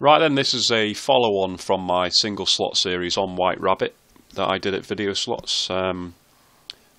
Right then, this is a follow-on from my single slot series on White Rabbit that I did at Video Slots. Um,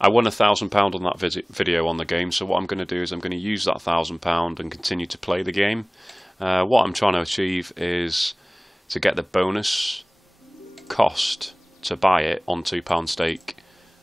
I won a thousand pound on that vid- video on the game, so what I'm going to do is I'm going to use that thousand pound and continue to play the game. Uh, what I'm trying to achieve is to get the bonus cost to buy it on two pound stake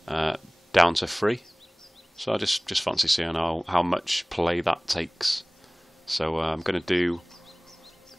uh, down to free. So I just just fancy seeing how how much play that takes. So uh, I'm going to do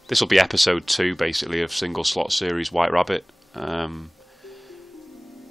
this will be episode two, basically, of single slot series White Rabbit. Um,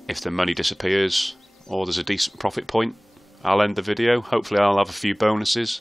if the money disappears or there's a decent profit point, I'll end the video. Hopefully, I'll have a few bonuses,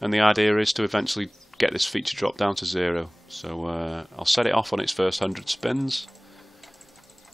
and the idea is to eventually get this feature drop down to zero. So uh, I'll set it off on its first hundred spins,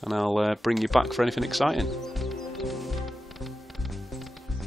and I'll uh, bring you back for anything exciting.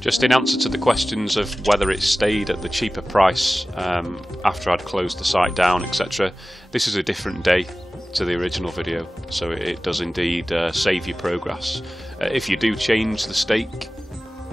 Just in answer to the questions of whether it stayed at the cheaper price um, after I'd closed the site down, etc., this is a different day to the original video, so it, does indeed uh, save your progress. Uh, if you do change the stake,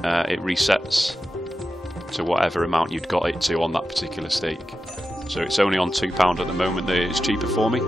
uh, it resets to whatever amount you'd got it to on that particular stake. So it's only on £2 at the moment that it's cheaper for me,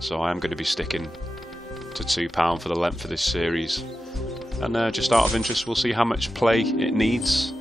so I am going to be sticking to £2 for the length of this series and uh, just out of interest we'll see how much play it needs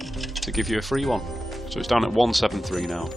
to give you a free one. So it's down at 173 now.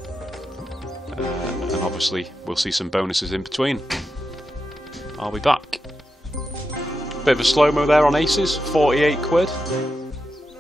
Uh, and obviously we'll see some bonuses in between. I'll be back. Bit of a slow-mo there on aces, 48 quid.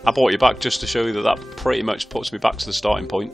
I bought you back just to show you that that pretty much puts me back to the starting point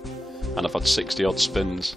and I've had 60 odd spins.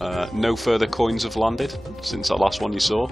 Uh, no further coins have landed since that last one you saw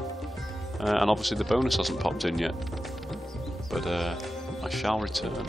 uh, and obviously the bonus hasn't popped in yet but uh, I shall return.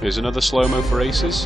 Here's another slow-mo for aces.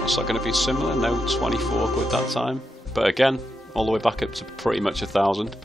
What's that going to be similar? No, 24 quid that time. But again, all the way back up to pretty much a thousand.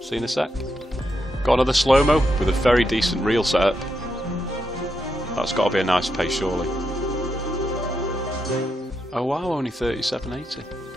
See in a sec. Got another slow-mo with a very decent reel setup. That's got to be a nice pace, surely. Oh wow, only 37.80.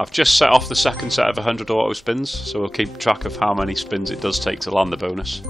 I've just set off the second set of 100 auto spins, so we'll keep track of how many spins it does take to land the bonus.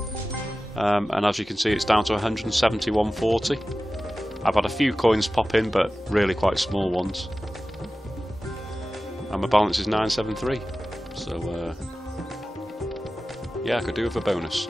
Um, and as you can see, it's down to 171.40. I've had a few coins pop in, but really quite small ones. And my balance is 973. So, uh, yeah, I could do with a bonus.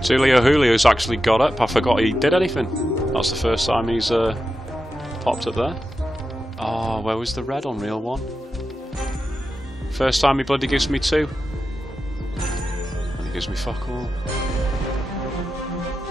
Tulio Julio's actually got up. I forgot he did anything. That's the first time he's uh, popped up there. Oh, where was the red on reel one? First time he bloody gives me two. And he gives me fuck all.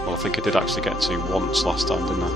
Well, I think I did actually get two once last time, didn't I?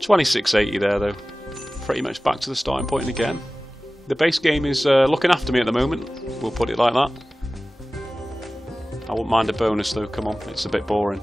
2680 there, though. Pretty much back to the starting point again. The base game is uh, looking after me at the moment. We'll put it like that. I wouldn't mind a bonus, though. Come on, it's a bit boring.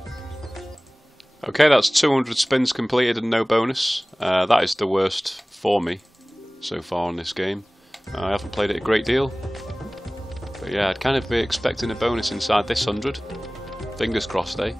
Okay, that's 200 spins completed and no bonus. Uh, that is the worst for me so far in this game. I haven't played it a great deal. But yeah, I'd kind of be expecting a bonus inside this 100. Fingers crossed, eh?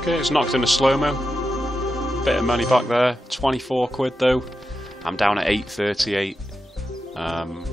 Okay, it's knocked in a slow-mo. Bit of money back there. 24 quid though. I'm down at 838. Um,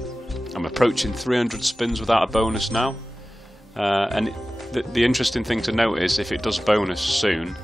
I'm approaching 300 spins without a bonus now. Uh, and the, the interesting thing to note is if it does bonus soon,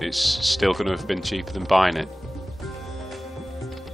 it's still going to have been cheaper than buying it.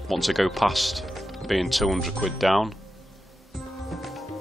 Once I go past being 200 quid down,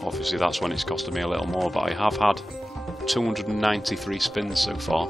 obviously that's when it's costing me a little more, but I have had 293 spins so far.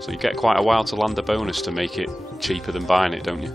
So you get quite a while to land a bonus to make it cheaper than buying it, don't you?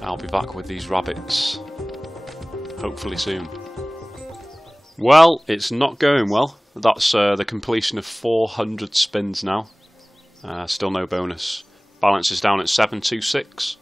I'll be back with these rabbits, hopefully soon. Well, it's not going well. That's uh, the completion of 400 spins now. Uh, still no bonus. Balance is down at 726.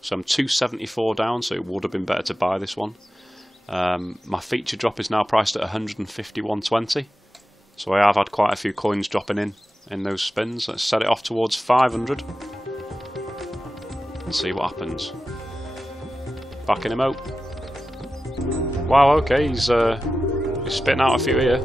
So I'm 274 down, so it would have been better to buy this one. Um, my feature drop is now priced at 151.20. So I have had quite a few coins dropping in in those spins. Let's set it off towards 500 and see what happens. Backing him out. Wow, okay, he's uh, he's spitting out a few here.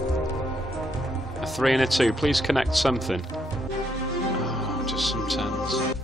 A three and a two. Please connect something. Oh, just some tens.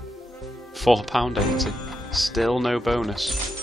Four pound eighty. Still no bonus.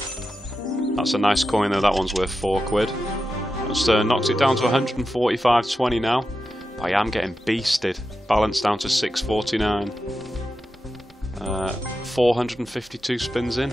That's a nice coin though. That one's worth four quid. That's uh, knocks it down to 145.20 now. I am getting beasted. Balance down to 649. Uh, Uh, 452 spins in.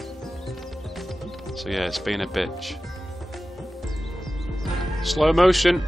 So yeah, it's been a bitch. Slow motion.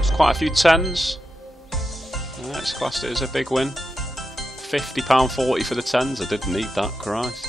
It's quite a few tens. It's classed it as a big win. £50.40 for the tens. I didn't need that, Christ.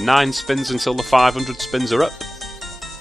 Nine spins until the 500 spins are up.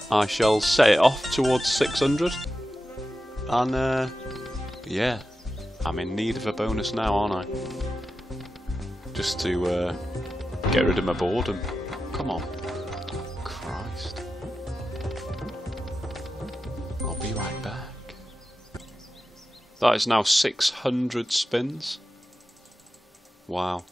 I shall set it off towards 600. And, uh, yeah, I'm in need of a bonus now, aren't I? Just to uh, get rid of my boredom. Come on. That is now 600 spins. Wow.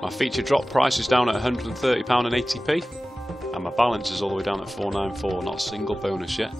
My feature drop price is down at £130.80p. And my balance is all the way down at 494, not a single bonus yet.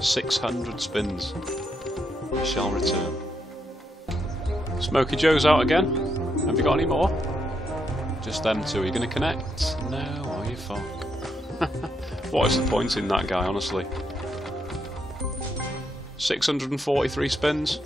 600 spins. I shall return. Smokey Joe's out again. Have you got any more? Just them two. Are you going to connect? No, are you fuck? what is the point in that guy, honestly? 643 spins.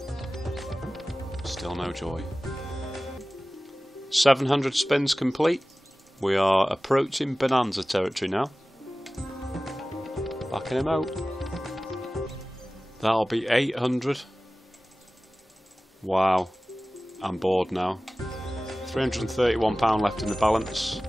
Still no joy. 700 spins complete. We are approaching Bonanza territory now. Backing him out. That'll be 800. Wow. I'm bored now. £331 left in the balance.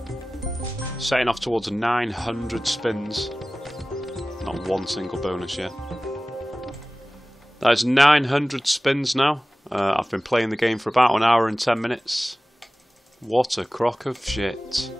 Setting off towards 900 spins. Not one single bonus yet. That is 900 spins now. Uh, I've been playing the game for about an hour and 10 minutes. What a crock of shit.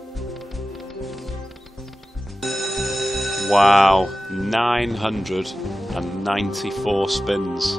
Wow, 994 spins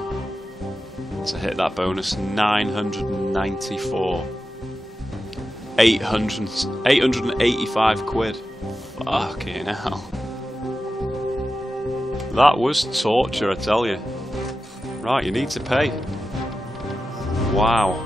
to hit that bonus. 994. 800, 885 quid. Fucking hell. That was torture, I tell you. Right, you need to pay. Wow.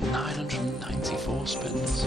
994 spins.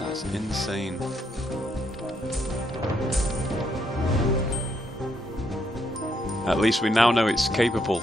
That's insane. At least we now know it's capable.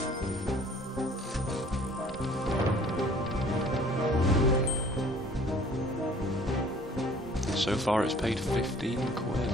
So far it's paid 15 quid.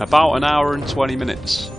About an hour and 20 minutes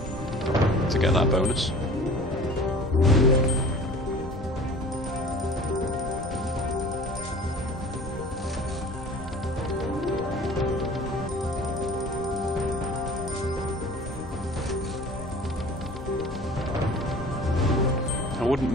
to get that bonus.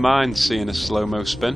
Mind seeing a slow-mo spin.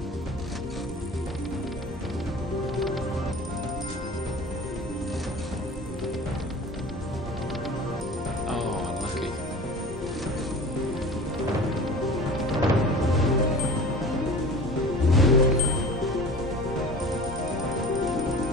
Oh.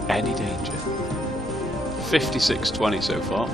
Any danger? 56.20 so far.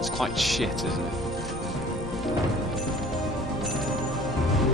It's quite shit, isn't it?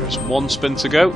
There's one spin to go.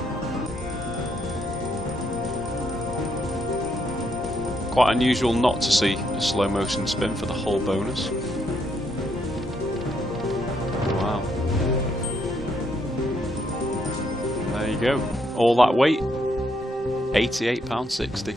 Quite unusual not to see a slow motion spin for the whole bonus. Wow. There you go. All that wait, £88.60.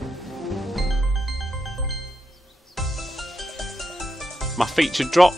My featured drop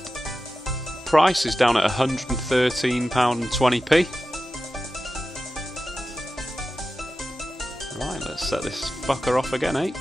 price is down at £113.20p. set this fucker off again, eh?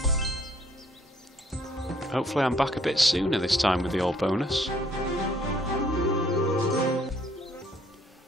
Hopefully I'm back a bit sooner this time with the old bonus.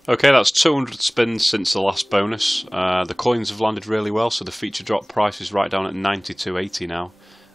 Okay, that's 200 spins since the last bonus. Uh, the coins have landed really well, so the feature drop price is right down at 92.80 now.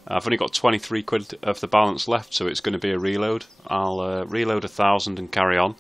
I've only got 23 quid of the balance left, so it's going to be a reload. I'll uh, reload a thousand and carry on.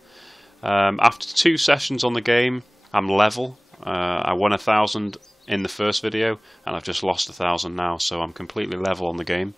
Um, after two sessions on the game, I'm level. Uh, I won a thousand in the first video, and I've just lost a thousand now, so I'm completely level on the game.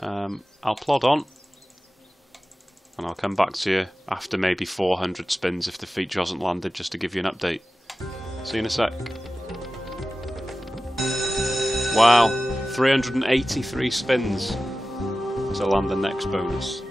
Um, I'll plod on, and I'll come back to you after maybe 400 spins if the feature hasn't landed, just to give you an update. See you in a sec. Wow, 383 spins to land the next bonus.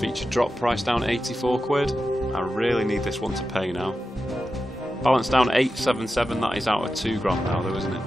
Feature drop price down 84 quid. I really need this one to pay now. Balance down 877, that is out of 2 grand now though, isn't it?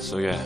So yeah,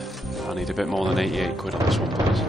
I need a bit more than 88 quid on this one please.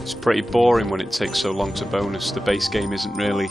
It's pretty boring when it takes so long to bonus. The base game isn't really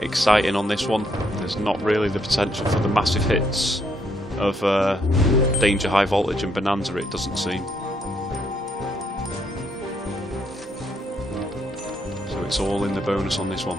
exciting on this one. There's not really the potential for the massive hits of uh, Danger High Voltage and Bonanza, it doesn't seem. So it's all in the bonus on this one.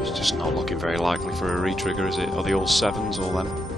It's just not looking very likely for a retrigger, is it? Are they all sevens or them?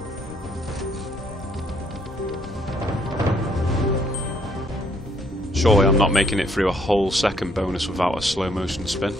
Surely I'm not making it through a whole second bonus without a slow motion spin.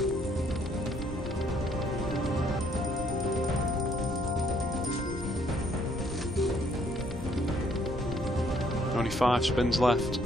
Only five spins left.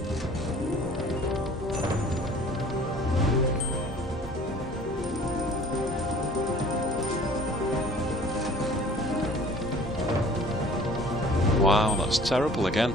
Wow, that's terrible again.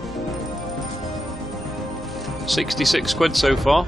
66 quid so far.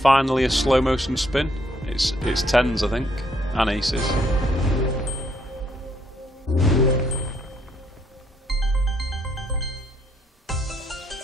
Finally a slow motion spin. It's it's tens I think. And aces.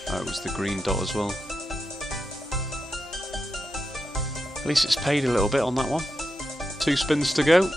Oh, that was the green dot as well. At least it's paid a little bit on that one. Two spins to go.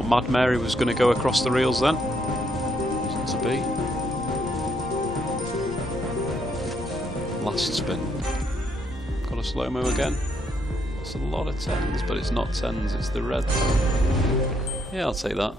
Thought Mad Mary was going to go across the reels then. To be. Last spin. Got a slow-mo again. It's a lot of tens, but it's not tens, it's the reds. Yeah, I'll take that.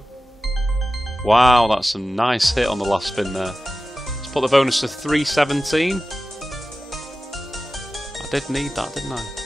Wow, that's a nice hit on the last spin there. Let's put the bonus to 317. I did need that, didn't I?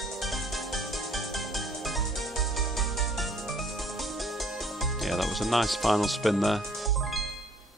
Yeah, that was a nice final spin there.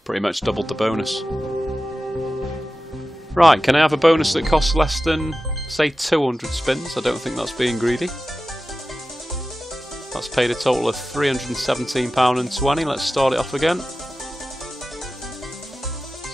Pretty much doubled the bonus. Right, can I have a bonus that costs less than, say, 200 spins? I don't think that's being greedy. That's paid a total of £317.20. Let's start it off again.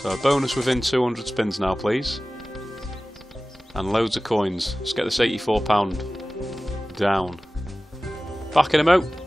So a bonus within 200 spins now, please. And loads of coins. Let's get this £84 down. Back in a.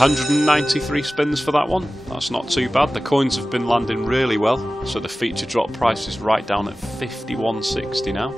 193 spins for that one. That's not too bad. The coins have been landing really well, so the feature drop price is right down at 51.60 now.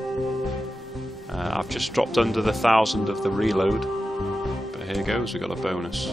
Uh, I've just dropped under the thousand of the reload, but here goes, we got a bonus.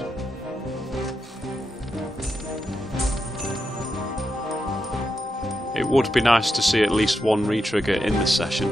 It would be nice to see at least one retrigger in this session.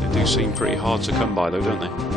They do seem pretty hard to come by though, don't they?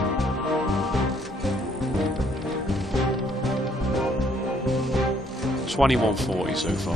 Twenty-one forty so far.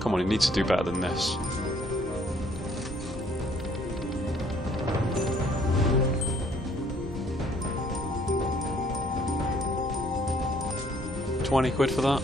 Come on, he needs to do better than this. Twenty quid for that.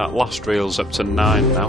That last reel's up to nine now.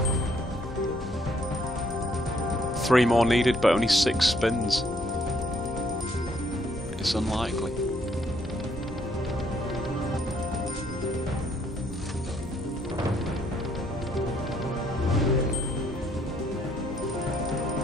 Three more needed, but only six spins. It's unlikely.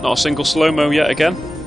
Not a single slow-mo yet again.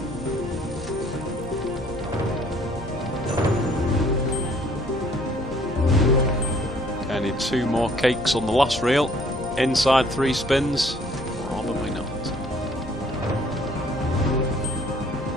Two more cakes on the last reel. Inside three spins. Probably not.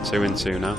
Two and two now.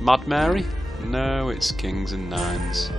Mad Mary? No, it's kings and nines.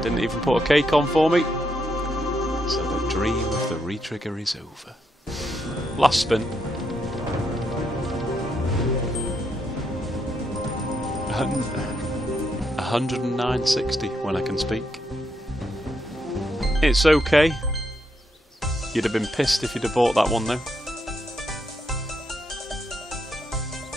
Didn't even put a cake on for me. So the dream of the retrigger is over. Last spin. 109.60 when I can speak. It's okay. You'd have been pissed if you'd have bought that one though.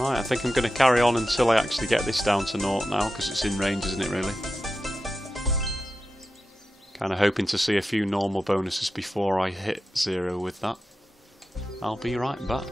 Right, I think I'm going to carry on until I actually get this down to naught now, because it's in range, isn't it, really? Kind of hoping to see a few normal bonuses before I hit zero with that. I'll be right back.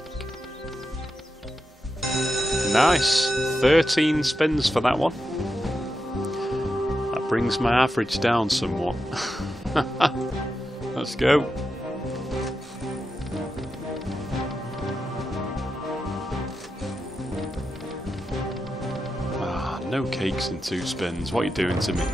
Nice! 13 spins for that one. That brings my average down somewhat. Let's go. Ah, no cakes in two spins. What are you doing to me?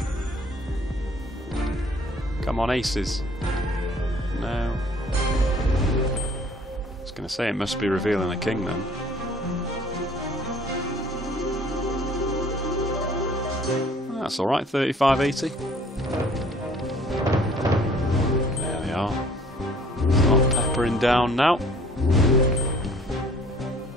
Come on, aces. No. I was going to say it must be revealing a king then. That's alright, 35.80. There they are. Start peppering down now.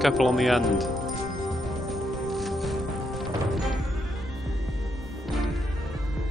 Couple on the end.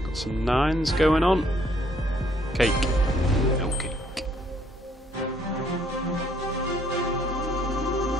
Got some nines going on. Cake. No cake.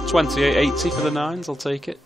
28.80 for the nines, I'll take it.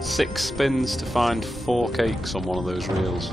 Six spins to find four cakes on one of those reels.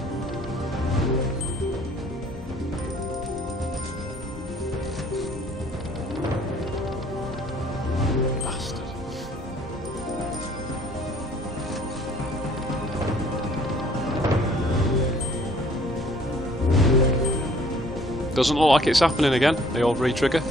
Doesn't look like it's happening again, the old retrigger.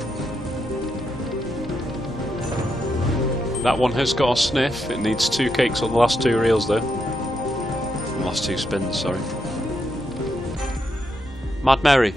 That one has got a sniff. It needs two cakes on the last two reels though. Last two spins, sorry. Mad Mary.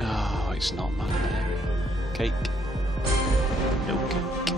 Oh, it's not Mad Mary. Cake. No cake.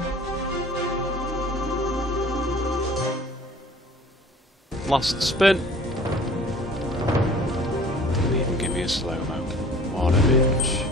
Last spin. What a bitch.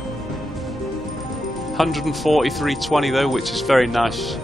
143.20 though, which is very nice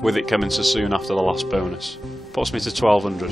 with it coming so soon after the last bonus. Puts me to 1200.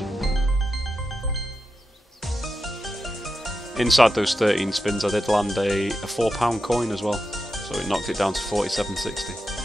Inside those 13 spins I did land a, a £4 coin as well, so it knocked it down to 47.60.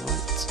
Right.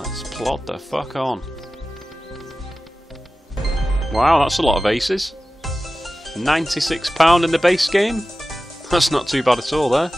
Let's plod the fuck on. Wow, that's a lot of aces. £96 in the base game? That's not too bad at all there.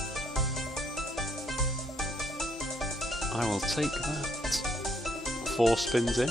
I will take that. Four spins in.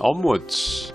Onwards.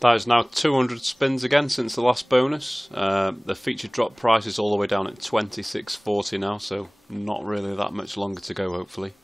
That is now 200 spins again since the last bonus. Uh, the featured drop price is all the way down at 26.40 now, so not really that much longer to go, hopefully.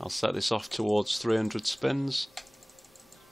I'll set this off towards 300 spins,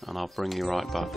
and I'll bring you right back.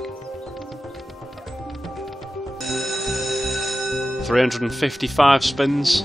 355 spins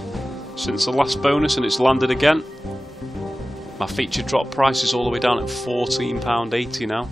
since the last bonus, and it's landed again. My featured drop price is all the way down at £14.80 now.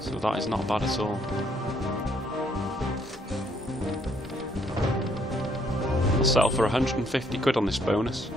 So that is not bad at all. I'll settle for 150 quid on this bonus.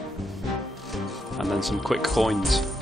And then some quick coins.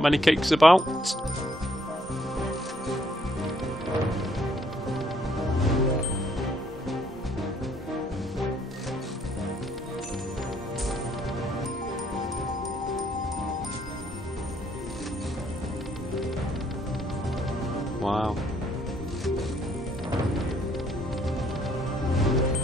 not many cakes about. Wow.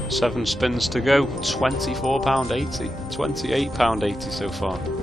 Seven spins to go, £24.80, £28.80 so far.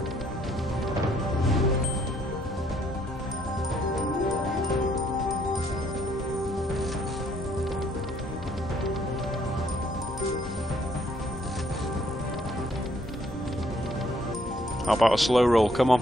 About a slow roll? Come on.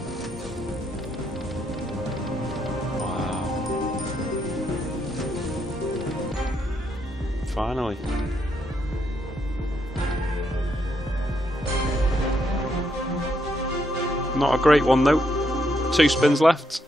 Wow. Finally. Not a great one though. Two spins left.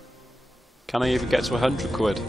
Can I even get to a hundred quid?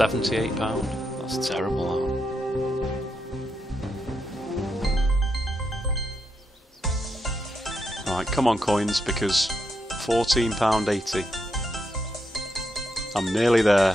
£78. That's terrible, that Right, come on coins, because £14.80. I'm nearly there.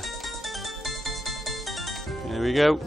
Here we go.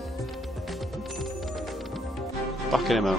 Back in a.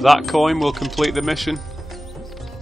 That coin will complete the mission.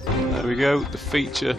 There we go, the feature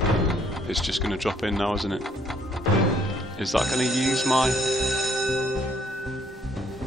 is just going to drop in now, isn't it? Is that going to use my...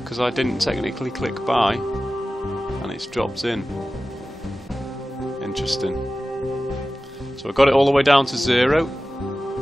Because I didn't technically click buy, and it's dropped in. Interesting. So I got it all the way down to zero,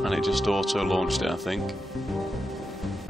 and it just auto-launched it, I think.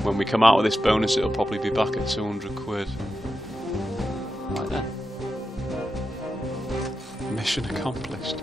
When we come out of this bonus, it'll probably be back at 200 quid. Right then. Mission accomplished.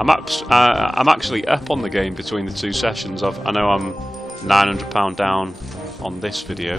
I'm, uh, I'm actually up on the game between the two sessions. I've, I know I'm £900 down on this video,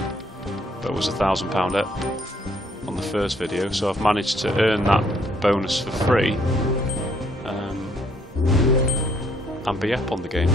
but was a £1,000 up on the first video, so I've managed to earn that bonus for free um, and be up on the game.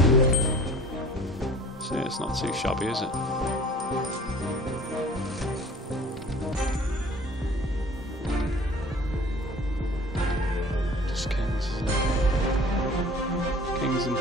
So it's not too shabby, is it?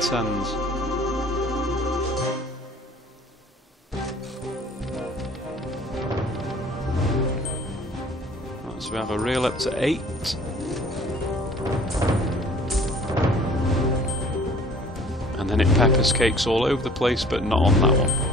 Tens. Right, so we have a reel up to eight. And then it peppers cakes all over the place, but not on that one.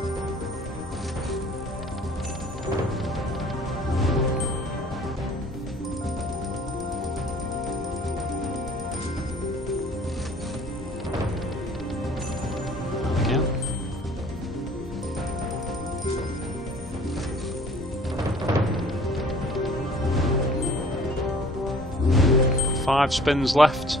Five spins left.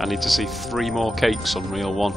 I need to see three more cakes on reel one.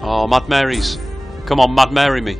Oh, Mad Marys. Come on, Mad Mary me.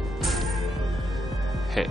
Hit.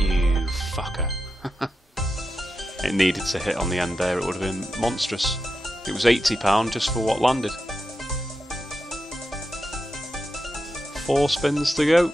You fucker. it needed to hit on the end there, it would have been monstrous. It was £80 just for what landed. Four spins to go.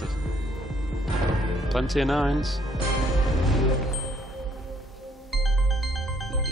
Bastard? Plenty of nines.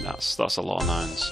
That's that's a lot of nines.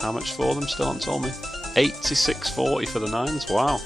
How much for them? Still haven't told me. Eighty-six forty for the nines. Wow.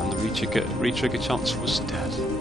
And the retrigger, retrigger chance was dead.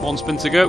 One spin to go.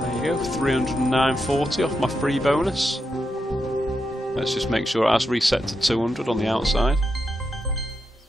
There you go, 309.40 off my free bonus. Let's just make sure it has reset to 200 on the outside.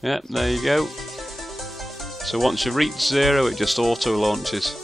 Yep, there you go. So once you reach zero, it just auto launches.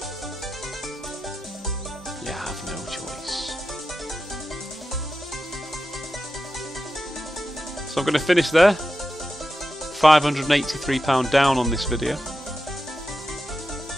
So I'm going to finish there. £583 down on this video,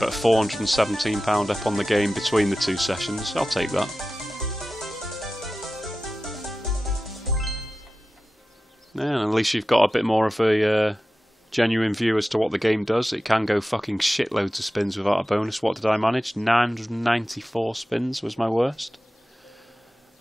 but £417 up on the game between the two sessions. I'll take that. Yeah, at least you've got a bit more of a uh, genuine view as to what the game does. It can go fucking shitloads of spins without a bonus. What did I manage? 994 spins was my worst.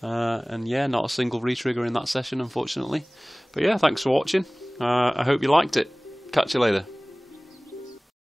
Uh, and yeah, not a single retrigger in that session, unfortunately. But yeah, thanks for watching. Uh, I hope you liked it. Catch you later.